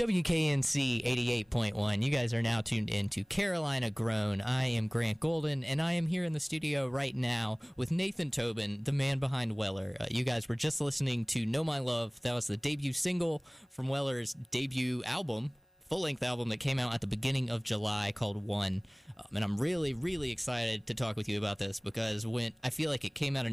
WKNC 88.1. You guys are now tuned in to Carolina Grown. I am Grant Golden, and I am here in the studio right now with Nathan Tobin, the man behind Weller. Uh, you guys were just listening to Know My Love. That was the debut single from Weller's debut album, full length album that came out at the beginning of July called One. Um, and I'm really, really excited to talk with you about this because when I feel like it came out of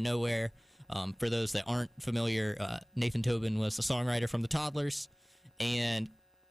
nowhere. Um, for those that aren't familiar, uh, Nathan Tobin was a songwriter from the Toddlers and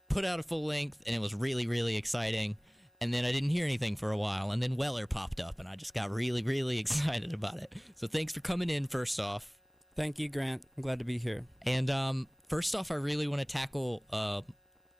put out a full length, and it was really, really exciting. And then I didn't hear anything for a while, and then Weller popped up, and I just got really, really excited about it. So thanks for coming in, first off. Thank you, Grant. I'm glad to be here. And um, first off, I really want to tackle uh,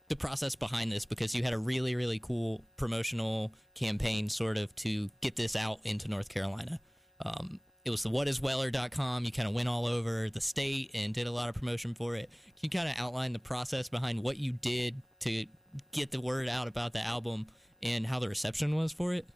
the process behind this because you had a really really cool promotional campaign sort of to get this out into North Carolina. Um, it was the whatisweller.com. You kind of went all over the state and did a lot of promotion for it. Can you kind of outline the process behind what you did to get the word out about the album and how the reception was for it?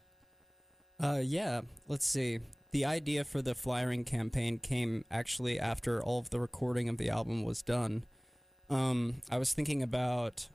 Uh, yeah, let's see. The idea for the flyering campaign came actually after all of the recording of the album was done. Um, I was thinking about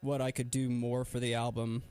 what I could do more for the album,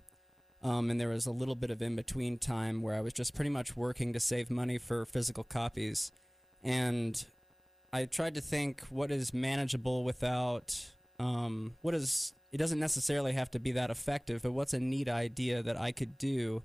um, and there was a little bit of in between time where I was just pretty much working to save money for physical copies. And I tried to think what is manageable without um, what is. It doesn't necessarily have to be that effective, but what's a neat idea that I could do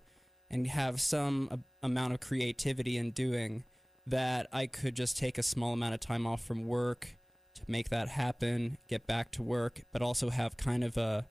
and have some amount of creativity in doing that I could just take a small amount of time off from work to make that happen, get back to work, but also have kind of a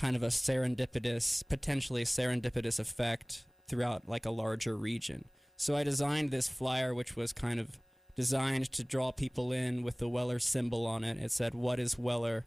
kind of a serendipitous, potentially serendipitous effect throughout like a larger region. So I designed this flyer which was kind of designed to draw people in with the Weller symbol on it. It said what is Weller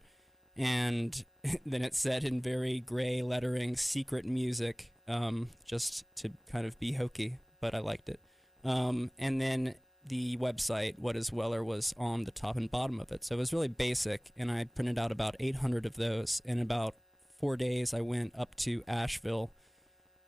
and then it said in very gray lettering secret music um, just to kind of be hokey, but I liked it. Um, and then the website, What is Weller, was on the top and bottom of it. So it was really basic, and I printed out about 800 of those. In about four days, I went up to Asheville,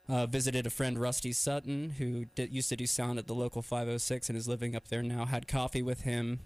uh, visited a friend, Rusty Sutton, who did, used to do sound at the local 506 and is living up there now. Had coffee with him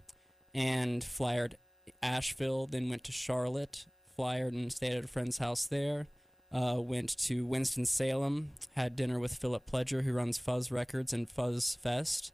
and flyered Asheville, then went to Charlotte, flyered and stayed at a friend's house there uh, went to Winston Salem, had dinner with Philip Pledger, who runs Fuzz Records and Fuzz Fest,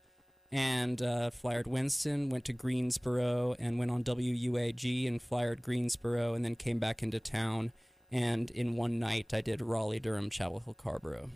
and uh, flyered Winston. Went to Greensboro and went on WUAG and flyered Greensboro, and then came back into town. And in one night, I did Raleigh, Durham, Chapel Hill, Carrboro.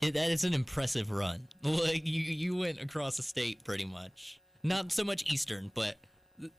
It, that is an impressive run. Like you, you went across the state pretty much. Not so much eastern, but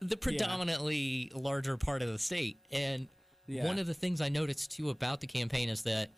the predominantly larger part of the state. And Yeah. one of the things I noticed too about the campaign is that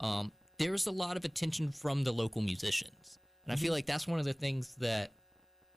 um, there was a lot of attention from the local musicians, and I feel like that's one of the things that.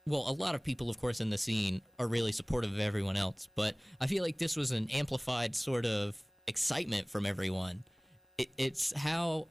Well, a lot of people, of course, in the scene are really supportive of everyone else, but I feel like this was an amplified sort of excitement from everyone. It, it's how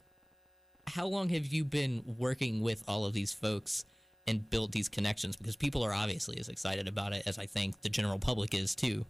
how long have you been working with all of these folks and built these connections? Because people are obviously as excited about it as I think the general public is too.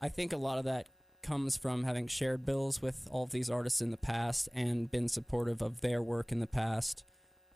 I think a lot of that comes from having shared bills with all of these artists in the past and been supportive of their work in the past.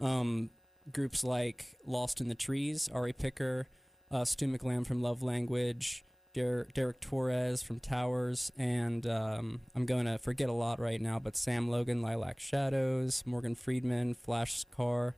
Um, groups like Lost in the Trees, Ari Picker, uh, Stu McLamb from Love Language, Der- Derek Torres from Towers, and um, I'm going to forget a lot right now, but Sam Logan, Lilac Shadows, Morgan Friedman, Flash Car,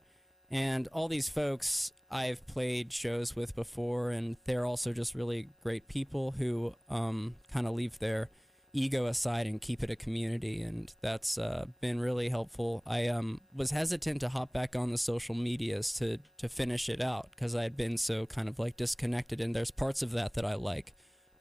and all these folks I've played shows with before, and they're also just really great people who um, kind of leave their ego aside and keep it a community, and that's uh, been really helpful. I um, was hesitant to hop back on the social medias to to finish it out because I had been so kind of like disconnected, and there's parts of that that I like,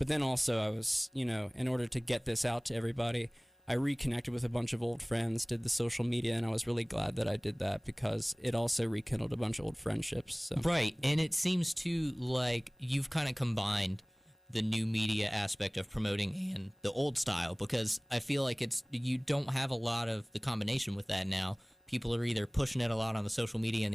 but then also I was, you know, in order to get this out to everybody. I reconnected with a bunch of old friends, did the social media, and I was really glad that I did that because it also rekindled a bunch of old friendships. So Right, and it seems to like you've kind of combined the new media aspect of promoting and the old style because I feel like it's you don't have a lot of the combination with that now. People are either pushing it a lot on the social media and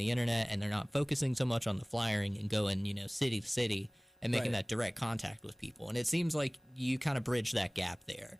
the internet and they're not focusing so much on the flyering and going, you know, city to city and making Right. that direct contact with people. And it seems like you kind of bridge that gap there.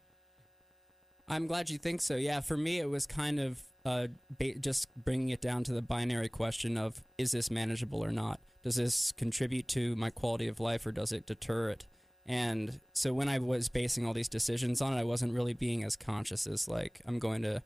I'm glad you think so. Yeah, for me, it was kind of uh, ba- just bringing it down to the binary question of is this manageable or not? Does this contribute to my quality of life or does it deter it? And so when I was basing all these decisions on it, I wasn't really being as conscious as like I'm going to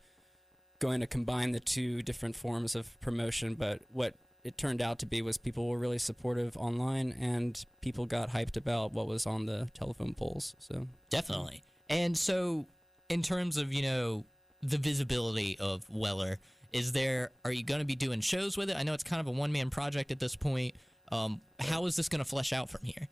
going to combine the two different forms of promotion. But what it turned out to be was people were really supportive online and people got hyped about what was on the telephone poles. So Definitely. And so, in terms of you know the visibility of Weller, is there? Are you going to be doing shows with it? I know it's kind of a one man project at this point. Um, how is this going to flesh out from here?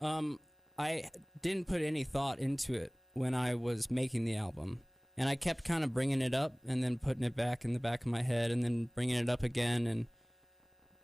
Um, I didn't put any thought into it when I was making the album, and I kept kind of bringing it up and then putting it back in the back of my head and then bringing it up again. And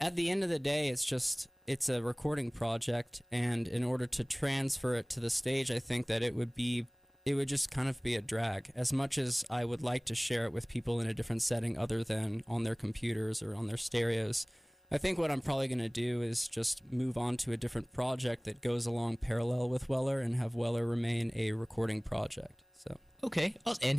at the end of the day, it's just it's a recording project, and in order to transfer it to the stage, I think that it would be it would just kind of be a drag. As much as I would like to share it with people in a different setting other than on their computers or on their stereos, I think what I'm probably going to do is just move on to a different project that goes along parallel with Weller and have Weller remain a recording project. So, Okay. And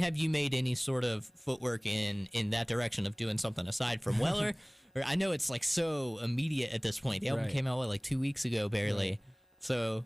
have you made any sort of footwork in in that direction of doing something aside from Weller? Or I know it's like so immediate at this point. The album Right. came out what, like two weeks ago, barely. So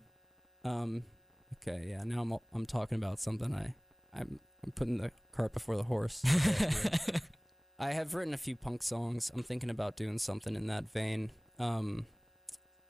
um, okay, yeah, now I'm I'm talking about something I I'm I'm putting the cart before the horse. I have written a few punk songs. I'm thinking about doing something in that vein um,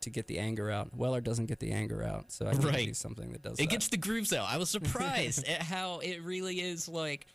to get the anger out. Weller doesn't get the anger out, so I to Right. do something that does it that. gets the grooves out. I was surprised at how it really is like.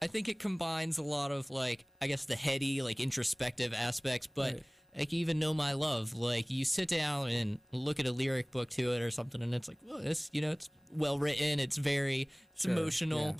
I think it combines a lot of like I guess the heady like introspective aspects, but Right. like even know my love, like you sit down and look at a lyric book to it or something, and it's like, well, it's you know, it's well written, it's very, it's Sure, emotional,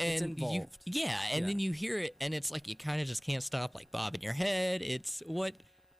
It's and you, involved. yeah, and Yeah. then you hear it, and it's like you kind of just can't stop like bobbing your head. It's what,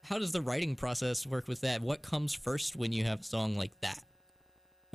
how does the writing process work with that? What comes first when you have a song like that?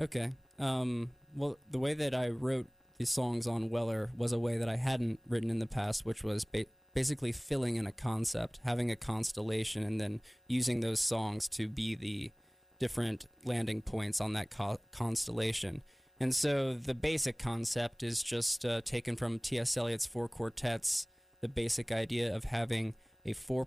Okay. Um, well, the way that I wrote these songs on Weller was a way that I hadn't written in the past, which was ba- basically filling in a concept, having a constellation, and then using those songs to be the different landing points on that co- constellation. And so the basic concept is just uh, taken from T.S. Eliot's Four Quartets, the basic idea of having a four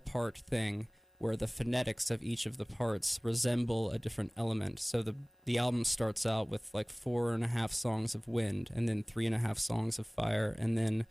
part thing where the phonetics of each of the parts resemble a different element. So the the album starts out with like four and a half songs of wind, and then three and a half songs of fire, and then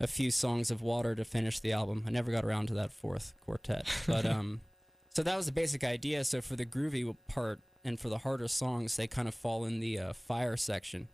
a few songs of water to finish the album. I never got around to that fourth quartet, but um, so that was the basic idea. So for the groovy part and for the harder songs, they kind of fall in the uh, fire section.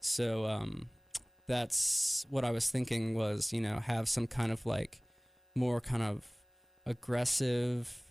So um, that's what I was thinking was you know have some kind of like more kind of aggressive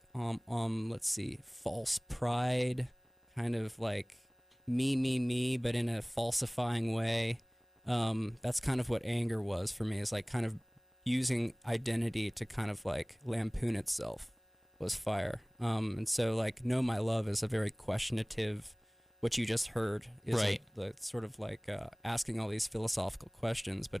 um um let's see false pride kind of like me me me but in a falsifying way um that's kind of what anger was for me is like kind of using identity to kind of like lampoon itself was fire um and so like know my love is a very questionative what you just heard is Right. a, the- sort of like uh, asking all these philosophical questions but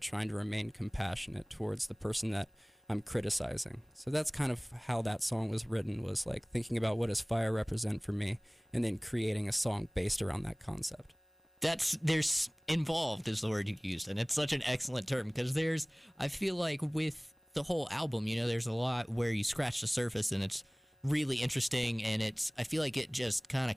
trying to remain compassionate towards the person that I'm criticizing. So that's kind of how that song was written was like thinking about what does fire represent for me and then creating a song based around that concept. that's there's involved is the word you used and it's such an excellent term because there's i feel like with the whole album you know there's a lot where you scratch the surface and it's really interesting and it's i feel like it just kind of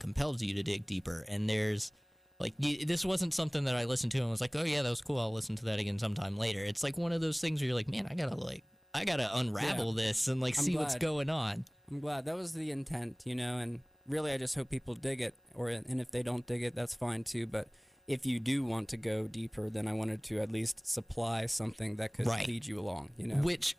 compels you to dig deeper and there's like y this wasn't something that i listened to and was like oh yeah that was cool i'll listen to that again sometime later it's like one of those things where you're like man i gotta like i gotta unravel this and like I'm see what's going on I'm glad that was the intent, you know, and really I just hope people dig it or and if they don't dig it that's fine too, but if you do want to go deeper, then I wanted to at least supply something that could Right. lead you along, you know. which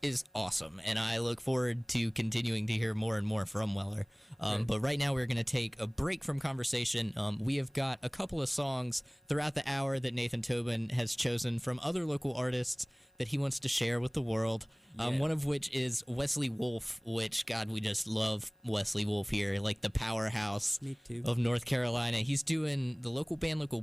is awesome. And I look forward to continuing to hear more and more from Weller. Um, Great. but right now, we're going to take a break from conversation. Um, we have got a couple of songs throughout the hour that Nathan Tobin has chosen from other local artists that he wants to share with the world. Um, Yeah. One of which is Wesley Wolfe, which, God, we just love Wesley Wolfe here, like the powerhouse of North Carolina. He's doing the local band, local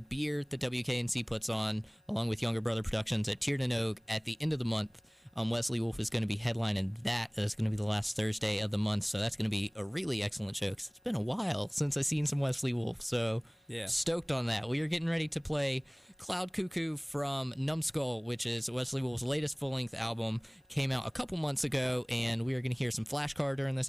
beer that WKNC puts on, along with Younger Brother Productions at Tir na nOg at the end of the month. Um, Wesley Wolfe is going to be headlining that. That's going to be the last Thursday of the month, so that's going to be a really excellent show. 'cause it's been a while since I've seen some Wesley Wolfe, so Yeah. stoked on that. We are getting ready to play Cloud Cuckoo from Numbskull, which is Wesley Wolfe's latest full length album. Came out a couple months ago, and we are going to hear some Flashcar during this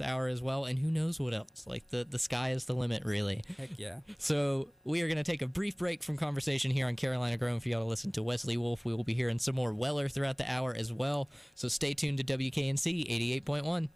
hour as well, and who knows what else. Like, the, the sky is the limit, really. Heck yeah. So we are going to take a brief break from conversation here on Carolina Grown for y'all to listen to Wesley Wolfe. We will be hearing some more Weller throughout the hour as well. So stay tuned to WKNC 88.1.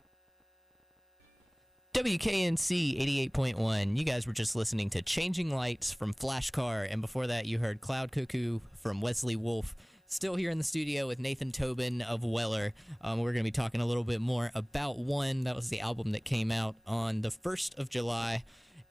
WKNC 88.1. You guys were just listening to Changing Lights from Flashcar, and before that, you heard Cloud Cuckoo from Wesley Wolfe. Still here in the studio with Nathan Tobin of Weller. Um, we're going to be talking a little bit more about One. That was the album that came out on the 1st of July.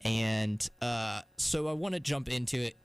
And uh, so I want to jump into it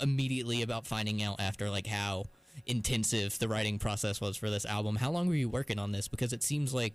immediately about finding out after like how intensive the writing process was for this album. How long were you working on this? Because it seems like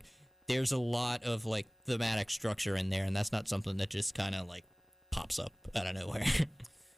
there's a lot of like thematic structure in there, and that's not something that just kind of like pops up out of nowhere.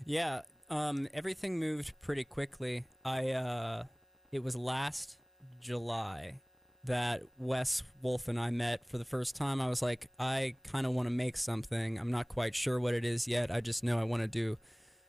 Yeah. Um, everything moved pretty quickly. I uh, it was last July that Wes Wolfe and I met for the first time. I was like, I kind of want to make something. I'm not quite sure what it is yet. I just know I want to do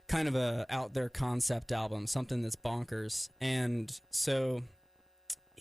kind of a out there concept album, something that's bonkers. And so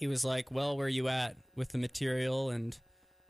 he was like, "Well, where are you at with the material?" And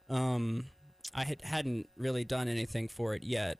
um, I had hadn't really done anything for it yet.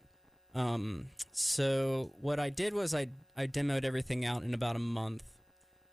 Um, so what I did was I I demoed everything out in about a month.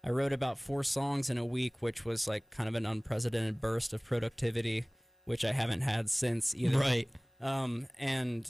I wrote about four songs in a week, which was like kind of an unprecedented burst of productivity, which I haven't had since either. Right. Um, and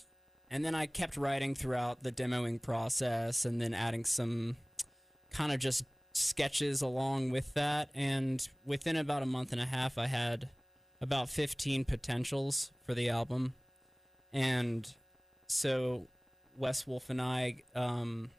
and then I kept writing throughout the demoing process, and then adding some kind of just sketches along with that. And within about a month and a half, I had about 15 potentials for the album. And so Wes Wolfe and I, um,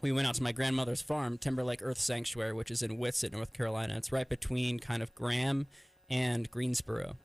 we went out to my grandmother's farm, Timberlake Earth Sanctuary, which is in Whitsett, North Carolina. It's right between kind of Graham and Greensboro,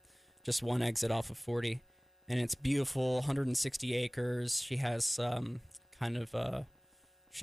just one exit off of 40. And it's beautiful, 160 acres. She has um, kind of uh, sh-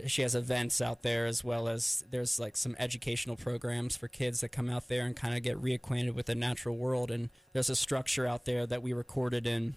she has events out there as well as there's like some educational programs for kids that come out there and kind of get reacquainted with the natural world. And there's a structure out there that we recorded in,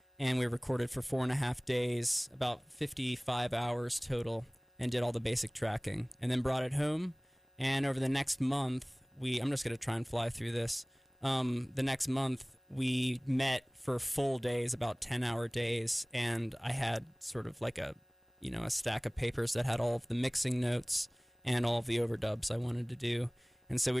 and we recorded for four and a half days, about 55 hours total, and did all the basic tracking, and then brought it home. And over the next month, we I'm just gonna try and fly through this. Um, the next month, we met for full days, about 10 hour days, and I had sort of like a you know, a stack of papers that had all of the mixing notes and all of the overdubs I wanted to do. And so we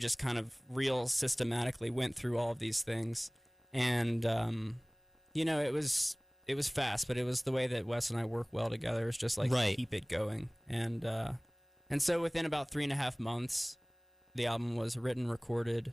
just kind of real systematically went through all of these things. And um, you know, it was it was fast, but it was the way that Wes and I work well together. It's just like Right. keep it going. And uh, and so within about three and a half months, the album was written, recorded,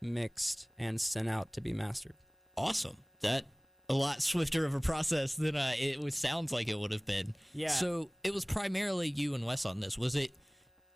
mixed, and sent out to be mastered. Awesome. That a lot swifter of a process than uh, it was, sounds like it would have been. Yeah. So it was primarily you and Wes on this. Was it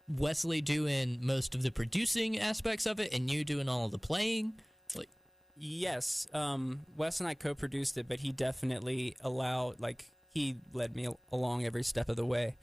Wesley doing most of the producing aspects of it and you doing all of the playing? Like, Yes, um, Wes and I co-produced it, but he definitely allowed, like, he led me along every step of the way.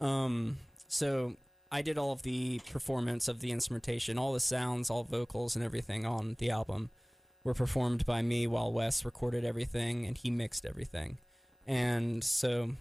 Um, so I did all of the performance of the instrumentation, all the sounds, all vocals, and everything on the album were performed by me, while Wes recorded everything and he mixed everything. And so,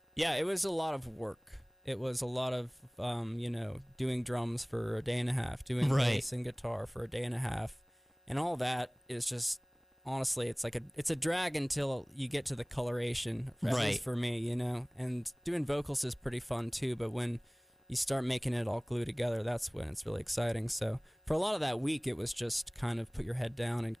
yeah, it was a lot of work. It was a lot of, um, you know, doing drums for a day and a half, doing Right. bass and guitar for a day and a half, and all that is just honestly, it's like a it's a drag until you get to the coloration. At Right. for me, you know. And doing vocals is pretty fun too, but when you start making it all glue together, that's when it's really exciting. So for a lot of that week, it was just kind of put your head down and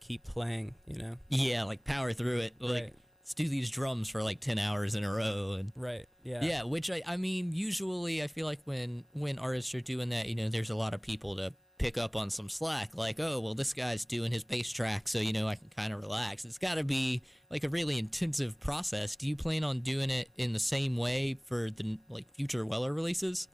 keep playing, you know. yeah, like power through it. Like, Right. let's do these drums for like 10 hours in a row. And Right. Yeah. yeah, which I, I mean, usually I feel like when, when artists are doing that, you know, there's a lot of people to pick up on some slack. Like, oh, well, this guy's doing his bass track, so, you know, I can kind of relax. It's got to be like a really intensive process. Do you plan on doing it in the same way for the like future Weller releases?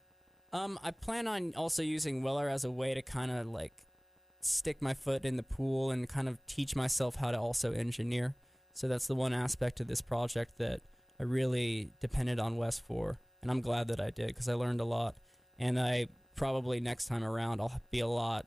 Um, I plan on also using Weller as a way to kind of like stick my foot in the pool and kind of teach myself how to also engineer. So that's the one aspect of this project that I really depended on Wes for, and I'm glad that I did because I learned a lot. And I probably next time around I'll be a lot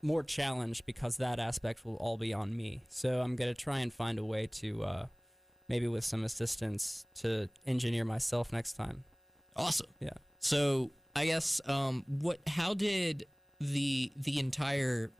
more challenged because that aspect will all be on me. So I'm gonna try and find a way to uh, maybe with some assistance to engineer myself next time. Awesome. Yeah. So I guess um, what? How did the the entire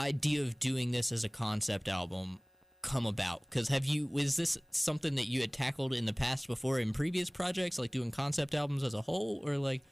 idea of doing this as a concept album come about? Because have you was this something that you had tackled in the past before in previous projects, like doing concept albums as a whole, or like?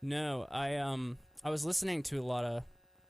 No, I um I was listening to a lot of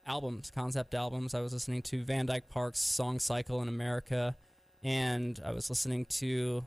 albums, concept albums. I was listening to Van Dyke Parks' Song Cycle in America, and I was listening to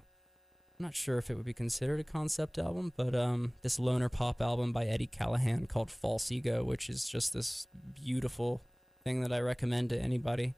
I'm not sure if it would be considered a concept album, but um this loner pop album by Eddie Callahan called False Ego, which is just this beautiful thing that I recommend to anybody.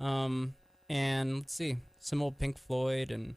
Um and let's see, some old Pink Floyd and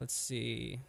let's see.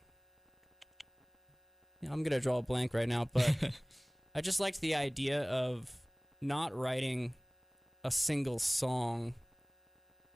Yeah, I'm gonna draw a blank right now, but I just liked the idea of not writing a single song,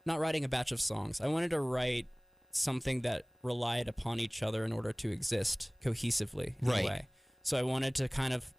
not writing a batch of songs. I wanted to write something that relied upon each other in order to exist cohesively in Right. So I wanted to kind of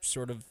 sort of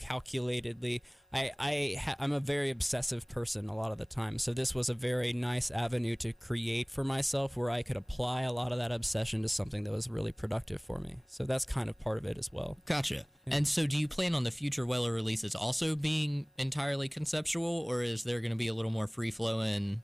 calculatedly. I I ha- I'm a very obsessive person a lot of the time. So this was a very nice avenue to create for myself where I could apply a lot of that obsession to something that was really productive for me. So that's kind of part of it as well. Gotcha. And so, do you plan on the future Weller releases also being entirely conceptual, or is there going to be a little more free flowing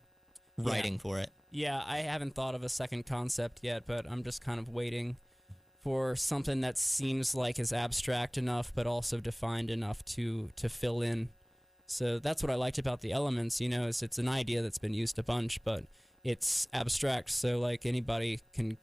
writing for it? Yeah, I haven't thought of a second concept yet, but I'm just kind of waiting for something that seems like is abstract enough but also defined enough to to fill in. So that's what I liked about the elements, you know, is it's an idea that's been used a bunch, but it's abstract, so like anybody can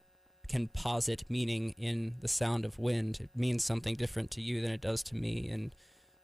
can posit meaning in the sound of wind. It means something different to you than it does to me and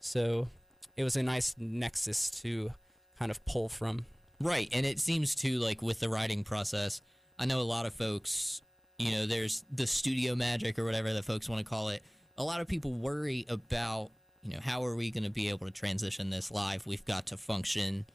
so it was a nice nexus to kind of pull from. Right, and it seems to like with the writing process. I know a lot of folks, you know, there's the studio magic or whatever that folks want to call it. A lot of people worry about, you know, how are we going to be able to transition this live? We've got to function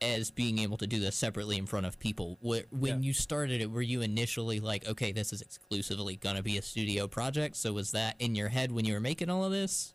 as being able to do this separately in front of people. When Yeah. you started it, were you initially like, okay, this is exclusively going to be a studio project? So was that in your head when you were making all of this?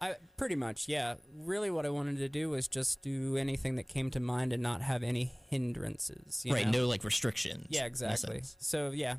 I pretty much, yeah. Really, what I wanted to do was just do anything that came to mind and not have any hindrances. you right, know? no like restrictions. Yeah, exactly. So yeah,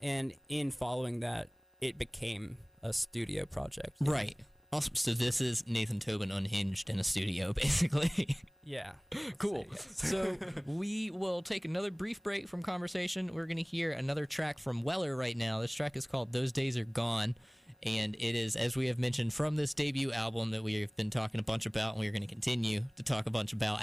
and in following that, it became a studio project. yeah. Right. Awesome. So this is Nathan Tobin unhinged in a studio, basically. Yeah. cool. so we will take another brief break from conversation. We're going to hear another track from Weller right now. This track is called "Those Days Are Gone," and it is, as we have mentioned, from this debut album that we have been talking a bunch about, and we are going to continue to talk a bunch about.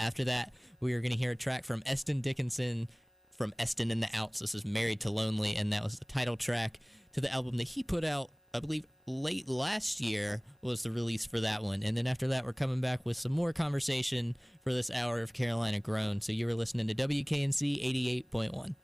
After that, we are going to hear a track from Eston Dickinson from Eston and the Outs. This is "Married to Lonely," and that was the title track to the album that he put out. I believe late last year was the release for that one. And then after that, we're coming back with some more conversation for this hour of Carolina Grown. So you were listening to WKNC 88.1.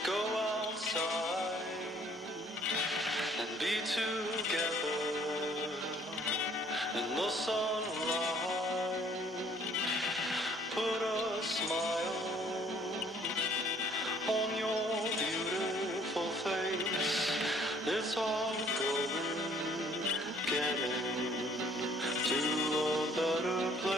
go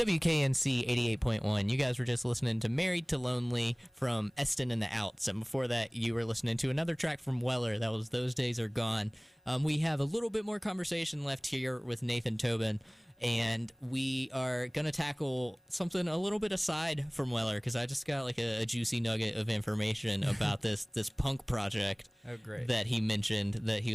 WKNC 88.1. You guys were just listening to Married to Lonely from Eston and the Outs. And before that, you were listening to another track from Weller. That was Those Days Are Gone. Um, we have a little bit more conversation left here with Nathan Tobin. And we are going to tackle something a little bit aside from Weller because I just got like a, a juicy nugget of information about this this punk project Oh, that he mentioned that he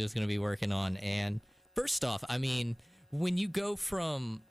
was going to be working on. And first off, I mean, when you go from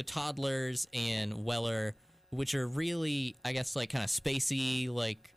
the toddlers and Weller, which are really, I guess, like kind of spacey, like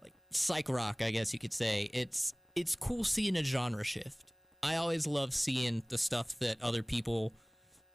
like psych rock, I guess you could say. It's it's cool seeing a genre shift. I always love seeing the stuff that other people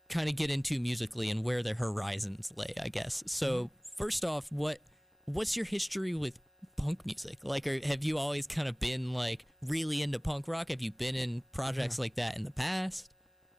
kind of get into musically and where their horizons lay, I guess. So, first off, what what's your history with punk music? Like are, have you always kind of been like really into punk rock? Have you been in projects like that in the past?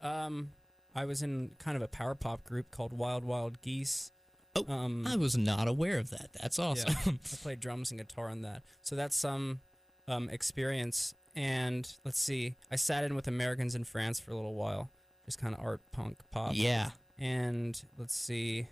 Um, I was in kind of a power pop group called Wild Wild Geese. Oh, Um, I was not aware of that. That's awesome. Yeah, I played drums and guitar on that. So that's some um, experience. And let's see, I sat in with Americans in France for a little while, just kind of art punk pop. yeah. And let's see.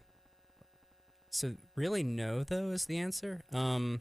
So really, no though is the answer. Um,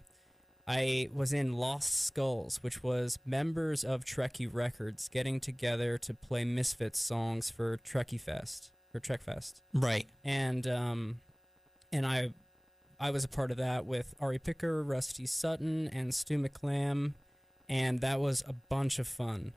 I was in Lost Skulls, which was members of Trekky Records getting together to play Misfits songs for Trekky Fest for Trek Fest Right. and um, and I I was a part of that with Ari Picker, Rusty Sutton, and Stu McLamb, and that was a bunch of fun.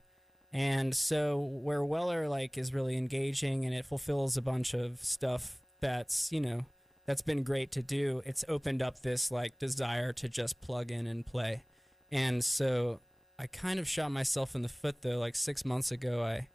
And so where Weller like is really engaging and it fulfills a bunch of stuff that's you know that's been great to do. It's opened up this like desire to just plug in and play, and so I kind of shot myself in the foot though. Like six months ago, I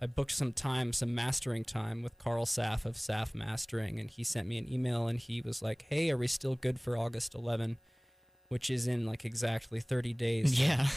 I booked some time, some mastering time with Carl Saff of Saff Mastering, and he sent me an email and he was like, "Hey, are we still good for August 11?" Which is in like exactly 30 days. Yeah.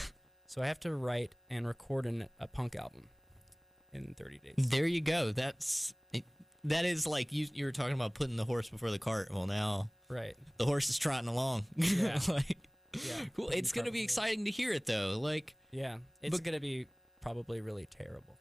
So I have to write and record an, a punk album in 30 days. There you go. That's it, that is like you you were talking about putting the horse before the cart. Well, now Right. the horse is trotting along. Yeah. like, Yeah. cool. It's gonna be exciting to hear it though. Like, Yeah. It's But- gonna be probably really terrible.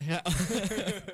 Yeah.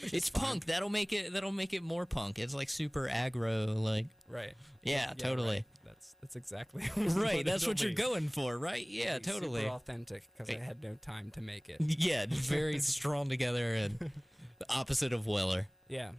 it's punk. That'll make it. That'll make it more punk. It's like super aggro. Like, Right. yeah, totally. right. That's that's exactly Right. that's what you're going for, right? Yeah, totally. authentic because I had no time to make it. Yeah, very strong together and the opposite of Weller. Yeah.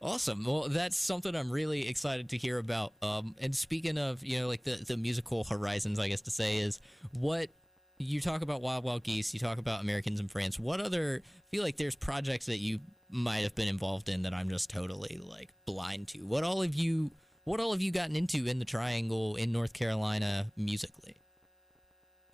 Awesome. Well, that's something I'm really excited to hear about. Um, and speaking of, you know, like the, the musical horizons, I guess to say is what you talk about Wild Wild Geese, you talk about Americans in France. What other feel like there's projects that you might have been involved in that I'm just totally like blind to? What all of you what all have you gotten into in the Triangle in North Carolina musically?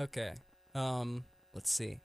Okay. Um, let's see.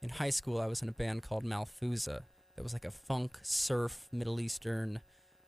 In high school, I was in a band called Malfusa. That was like a funk, surf, Middle Eastern,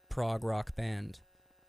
prog rock band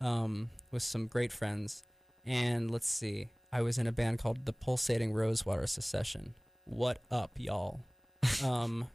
um, with some great friends. And let's see. I was in a band called the Pulsating Rosewater Secession. What up, y'all? um,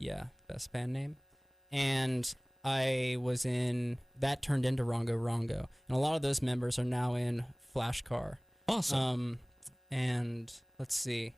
yeah, best band name. And I was in that turned into Rongo Rongo, and a lot of those members are now in Flashcar. Awesome. Um, and let's see,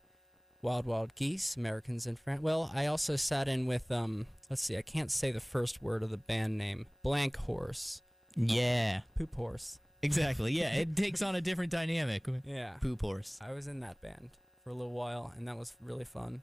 Wild Wild Geese, Americans in France. Well, I also sat in with um. Let's see, I can't say the first word of the band name. Blank Horse, yeah. Poop Horse. Exactly. Yeah, it takes on a different dynamic. Yeah, Poop horse. I was in that band for a little while, and that was really fun.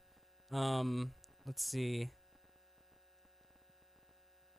Um, let's see.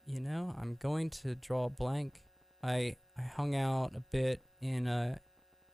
You know, I'm going to draw a blank. I I hung out a bit in a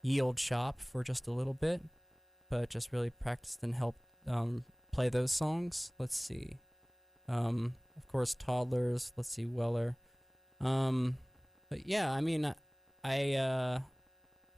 yield shop for just a little bit, but just really practiced and helped um, play those songs. Let's see. Um, of course, toddlers. Let's see, Weller. Um, but yeah, I mean, I uh,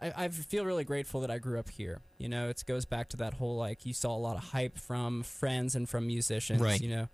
I, I feel really grateful that I grew up here. You know, it goes back to that whole like you saw a lot of hype from friends and from musicians. Right. You know,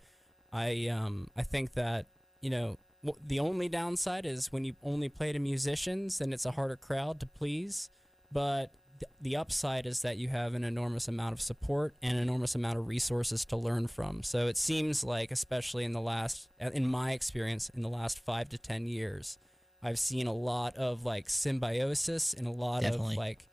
I um I think that you know w- the only downside is when you only play to musicians, then it's a harder crowd to please. But the upside is that you have an enormous amount of support and an enormous amount of resources to learn from. So it seems like, especially in the last, in my experience, in the last five to ten years, I've seen a lot of like symbiosis and a lot Definitely. of like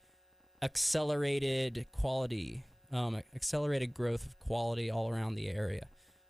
accelerated quality, um, accelerated growth of quality all around the area.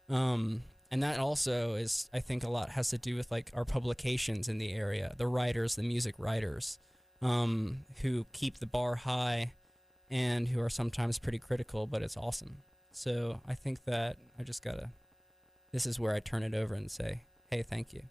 Um, and that also is I think a lot has to do with like our publications in the area, the writers, the music writers, um, who keep the bar high, and who are sometimes pretty critical, but it's awesome. So I think that I just gotta. This is where I turn it over and say, "Hey, thank you."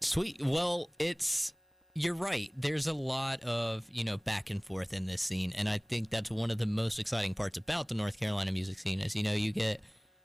Sweet. Well, it's you're right. There's a lot of you know back and forth in this scene, and I think that's one of the most exciting parts about the North Carolina music scene. Is you know you get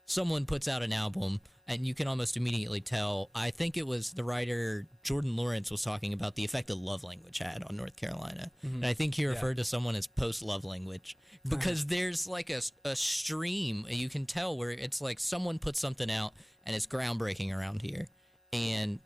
someone puts out an album, and you can almost immediately tell. I think it was the writer Jordan Lawrence was talking about the effect of love language had on North Carolina, mm-hmm. and I think he Yeah. referred to someone as post love language because there's like a a stream you can tell where it's like someone puts something out and it's groundbreaking around here, and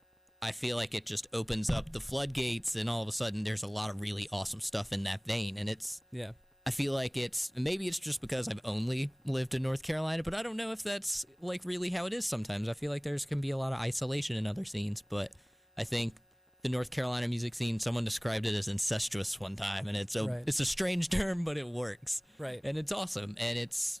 I feel like it just opens up the floodgates, and all of a sudden, there's a lot of really awesome stuff in that vein. And it's, Yeah. I feel like it's maybe it's just because I've only lived in North Carolina, but I don't know if that's like really how it is sometimes. I feel like there's can be a lot of isolation in other scenes, but I think the North Carolina music scene, someone described it as incestuous one time, and it's a Right. it's a strange term, but it works Right. and it's awesome and it's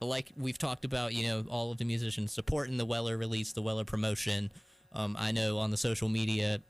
like we've talked about you know all of the musicians supporting the weller release the weller promotion um, i know on the social media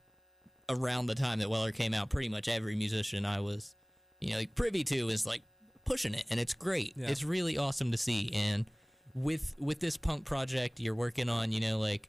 around the time that weller came out pretty much every musician i was you know like privy to is like pushing it and it's great Yeah. it's really awesome to see and with with this punk project you're working on you know like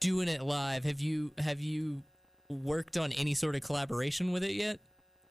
doing it live have you have you worked on any sort of collaboration with it yet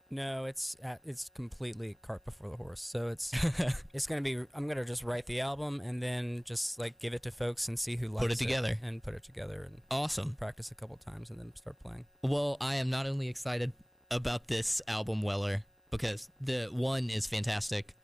No, it's at, it's completely cart before the horse. So it's it's gonna be. I'm gonna just write the album and then just like give it to folks and see who likes it. put it together. and put it together and awesome practice a couple times and then start playing. Well, I am not only excited about this album, Weller, because the one is fantastic.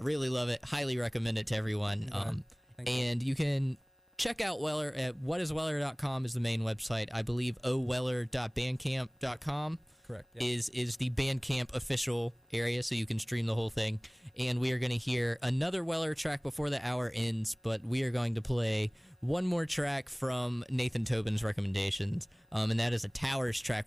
I really love it. Highly recommend it to everyone. Okay. Um, Thank you. and you can check out Weller at whatisweller.com is the main website. I believe oweller.bandcamp.com Correct. Yeah. is is the Bandcamp official area, so you can stream the whole thing. And we are going to hear another Weller track before the hour ends, but we are going to play one more track from Nathan Tobin's recommendations, um, and that is a Towers track,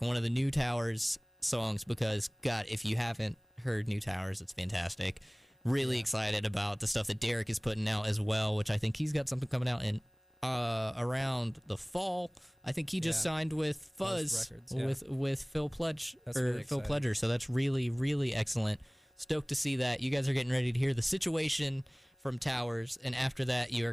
one of the new Towers songs. Because God, if you haven't heard New Towers, it's fantastic. Really excited about the stuff that Derek is putting out as well, which I think he's got something coming out in uh, around the fall. I think he just Yeah. signed with Fuzz Records, yeah. with with Phil Pledge That's or really Phil. Pledger. So that's really really excellent. Stoked to see that. You guys are getting ready to hear the situation from Towers, and after that, you are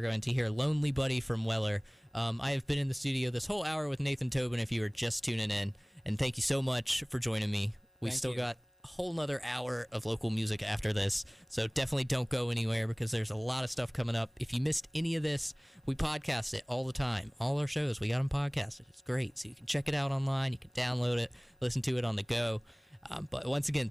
going to hear Lonely Buddy from Weller. Um, I have been in the studio this whole hour with Nathan Tobin. If you are just tuning in, and thank you so much for joining me. We Thank still you. got a whole nother hour of local music after this. So definitely don't go anywhere because there's a lot of stuff coming up. If you missed any of this, we podcast it all the time. All our shows, we got them podcasted. It's great. So you can check it out online. You can download it, listen to it on the go. Um, but once again,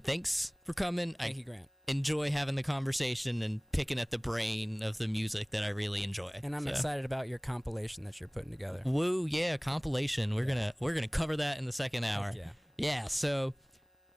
thanks for coming. Thank I you, Grant. enjoy having the conversation and picking at the brain of the music that I really enjoy. And I'm So- excited about your compilation that you're putting together. Woo, yeah, compilation. We're gonna we're gonna cover that in the second hour. yeah. Yeah, so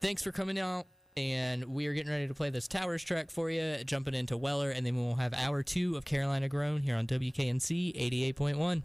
thanks for coming out. And we are getting ready to play this Towers track for you, jumping into Weller, and then we'll have hour two of Carolina Grown here on WKNC 88.1.